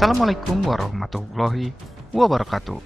Assalamualaikum warahmatullahi wabarakatuh.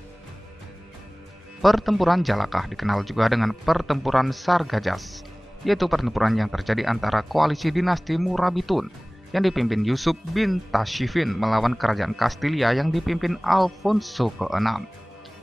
Pertempuran Jalakah dikenal juga dengan Pertempuran Sargajas, yaitu pertempuran yang terjadi antara koalisi dinasti Murabitun yang dipimpin Yusuf bin Tashifin melawan kerajaan Kastilia yang dipimpin Alfonso ke-6.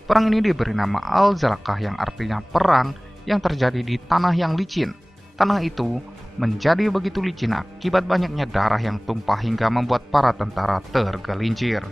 Perang ini diberi nama Al-Zalakah yang artinya perang yang terjadi di tanah yang licin. Tanah itu menjadi begitu licin akibat banyaknya darah yang tumpah hingga membuat para tentara tergelincir.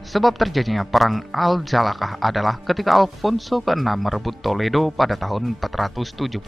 Sebab terjadinya perang Al-Jalakah adalah ketika Alfonso ke-6 merebut Toledo pada tahun 478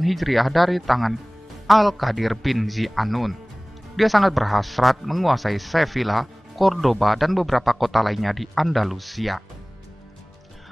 Hijriah dari tangan Al-Qadir bin Zi'anun. Dia sangat berhasrat menguasai Sevilla, Cordoba, dan beberapa kota lainnya di Andalusia.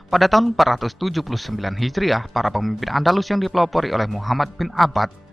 Pada tahun 479 Hijriah, para pemimpin Andalus yang dipelopori oleh Muhammad bin Abad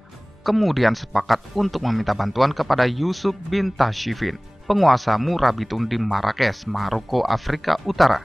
kemudian sepakat untuk meminta bantuan kepada Yusuf bin Tashifin, penguasa Murabitun di Marrakesh, Maroko, Afrika Utara.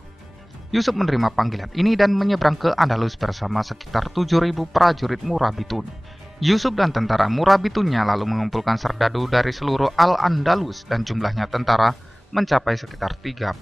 Yusuf menerima panggilan ini dan menyeberang ke Andalus bersama sekitar 7.000 prajurit Murabitun. Yusuf dan tentara Murabitunnya lalu mengumpulkan serdadu dari seluruh Al-Andalus dan jumlahnya tentara mencapai sekitar 30.000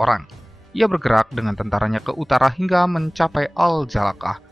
orang. Ia bergerak dengan tentaranya ke utara hingga mencapai Al-Jalakah,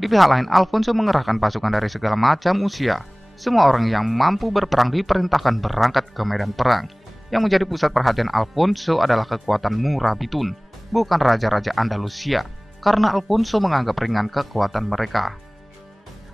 di pihak lain, Alfonso mengerahkan pasukan dari segala macam usia. Semua orang yang mampu berperang diperintahkan berangkat ke medan perang. Yang menjadi pusat perhatian Alfonso adalah kekuatan Murabitun, bukan raja-raja Andalusia, karena Alfonso menganggap ringan kekuatan mereka.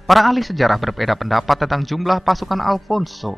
Para ahli sejarah berbeda pendapat tentang jumlah pasukan Alfonso.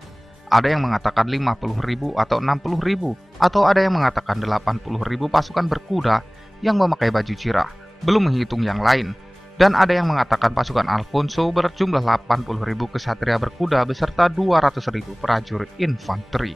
Ada yang mengatakan 50.000 atau 60.000, atau ada yang mengatakan 80.000 pasukan berkuda yang memakai baju cirah, belum menghitung yang lain, dan ada yang mengatakan pasukan Alfonso berjumlah 80.000 kesatria berkuda beserta 200.000 prajurit infanteri.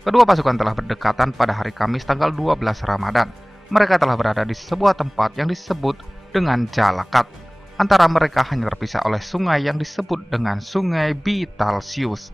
Kedua pasukan telah berdekatan pada hari Kamis tanggal 12 Ramadan. Mereka telah berada di sebuah tempat yang disebut dengan Jalakat. Antara mereka hanya terpisah oleh sungai yang disebut dengan Sungai Bitalsius.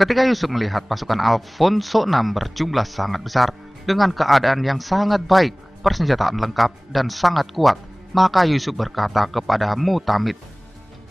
Ketika Yusuf melihat pasukan Alfonso VI berjumlah sangat besar dengan keadaan yang sangat baik, persenjataan lengkap, dan sangat kuat, maka Yusuf berkata kepada Mutamid,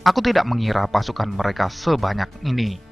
Aku tidak mengira pasukan mereka sebanyak ini.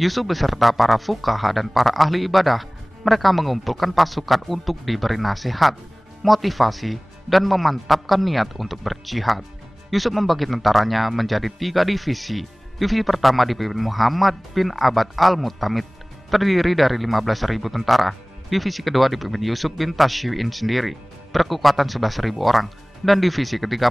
Yusuf beserta para fukaha dan para ahli ibadah, mereka mengumpulkan pasukan untuk diberi nasihat, motivasi, dan memantapkan niat untuk berjihad. Yusuf membagi tentaranya menjadi tiga divisi. Divisi pertama dipimpin Muhammad bin Abad al-Mutamid, terdiri dari 15.000 tentara. Divisi kedua dipimpin Yusuf bin Tashiwin sendiri, berkekuatan 11.000 orang dan divisi ketiga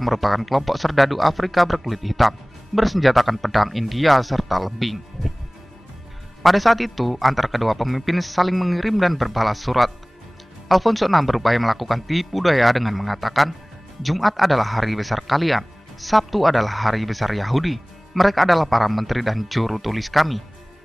merupakan kelompok serdadu Afrika berkulit hitam, bersenjatakan pedang India serta lembing. Pada saat itu, antara kedua pemimpin saling mengirim dan berbalas surat. Alfonso VI berupaya melakukan tipu daya dengan mengatakan, Jumat adalah hari besar kalian, Sabtu adalah hari besar Yahudi, mereka adalah para menteri dan juru tulis kami.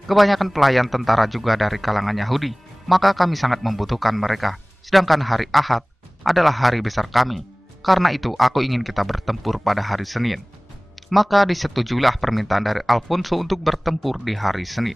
Kebanyakan pelayan tentara juga dari kalangan Yahudi, maka kami sangat membutuhkan mereka, sedangkan hari Ahad adalah hari besar kami. Karena itu, aku ingin kita bertempur pada hari Senin. Maka disetujulah permintaan dari Alfonso untuk bertempur di hari Senin.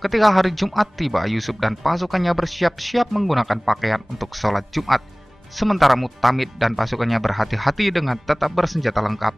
Ketika hari Jumat tiba, Yusuf dan pasukannya bersiap-siap menggunakan pakaian untuk sholat Jumat, sementara Mutamid dan pasukannya berhati-hati dengan tetap bersenjata lengkap.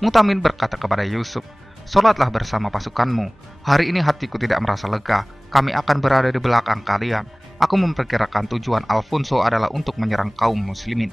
Mutamid berkata kepada Yusuf, Sholatlah bersama pasukanmu. Hari ini hatiku tidak merasa lega. Kami akan berada di belakang kalian. Aku memperkirakan tujuan Alfonso adalah untuk menyerang kaum muslimin.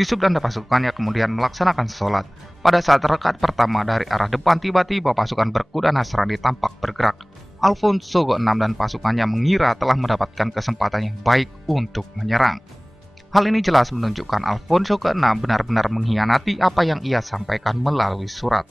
Yusuf dan pasukannya kemudian melaksanakan sholat. Pada saat rekat pertama dari arah depan tiba-tiba pasukan berkuda Nasrani tampak bergerak. Alfonso ke-6 dan pasukannya mengira telah mendapatkan kesempatan yang baik untuk menyerang. Hal ini jelas menunjukkan Alfonso ke-6 benar-benar mengkhianati apa yang ia sampaikan melalui surat.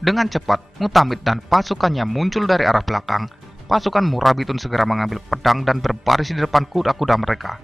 Dengan cepat, Mutamid dan pasukannya muncul dari arah belakang. Pasukan Murabitun segera mengambil pedang dan berbaris di depan kuda-kuda mereka.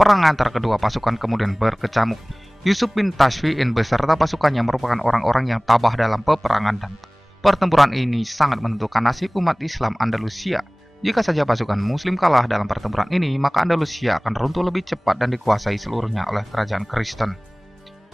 Perang antar kedua pasukan kemudian berkecamuk. Yusuf bin Tashfi'in beserta pasukannya merupakan orang-orang yang tabah dalam peperangan dan pertempuran ini sangat menentukan nasib umat Islam Andalusia. Jika saja pasukan muslim kalah dalam pertempuran ini, maka Andalusia akan runtuh lebih cepat dan dikuasai seluruhnya oleh kerajaan Kristen.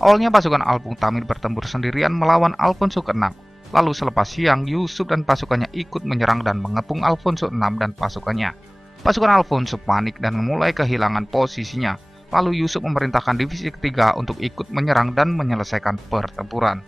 Awalnya pasukan Al-Muqtamid bertempur sendirian melawan Alfonso ke-6. Lalu selepas siang, Yusuf dan pasukannya ikut menyerang dan mengepung Alfonso VI dan pasukannya. Pasukan Alfonso panik dan mulai kehilangan posisinya. Lalu Yusuf memerintahkan divisi ketiga untuk ikut menyerang dan menyelesaikan pertempuran.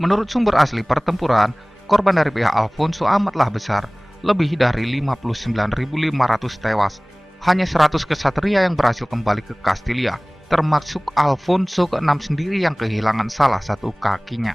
Menurut sumber asli pertempuran, korban dari pihak Alfonso amatlah besar. lebih dari 59.500 tewas. Hanya 100 kesatria yang berhasil kembali ke Kastilia, termasuk Alfonso ke-6 sendiri yang kehilangan salah satu kakinya.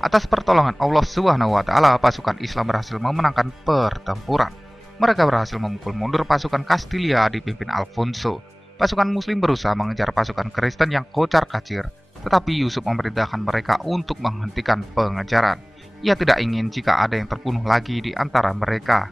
Atas pertolongan Allah taala, pasukan Islam berhasil memenangkan pertempuran. Mereka berhasil memukul mundur pasukan Kastilia dipimpin Alfonso. Pasukan muslim berusaha mengejar pasukan Kristen yang kocar-kacir, tetapi Yusuf memerintahkan mereka untuk menghentikan pengejaran. Ia tidak ingin jika ada yang terbunuh lagi di antara mereka.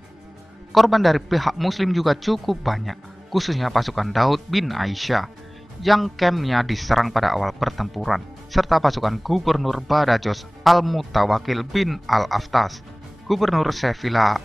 Korban dari pihak muslim juga cukup banyak, khususnya pasukan Daud bin Aisyah, yang campnya diserang pada awal pertempuran, serta pasukan Gubernur Badajos Al-Mutawakil bin Al-Aftas. Gubernur Sevilla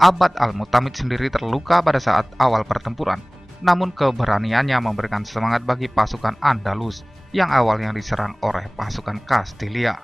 Abad Al-Mutamid sendiri terluka pada saat awal pertempuran, namun keberaniannya memberikan semangat bagi pasukan Andalus yang awalnya diserang oleh pasukan Castilia.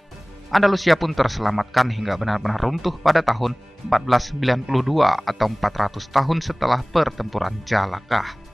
Andalusia pun terselamatkan hingga benar-benar runtuh pada tahun 1492 atau 400 tahun setelah pertempuran Jalakah.